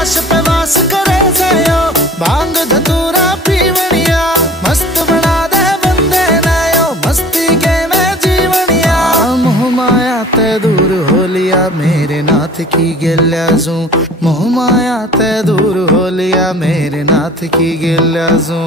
कैलाश पे करे सयो। भाँग धतूरा पीवणिया मस्त बना दे बंदे नयो। मस्ती के में जीवनिया। मोह माया ते दूर हो लिया, मेरे नाथ की गिल्याजू मोह माया ते दूर हो लिया, मेरे नाथ की गिल्याजू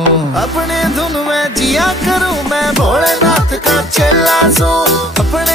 अपने धुन में जिया करूँ मैं, भोलेनाथ का चेला जू। अपने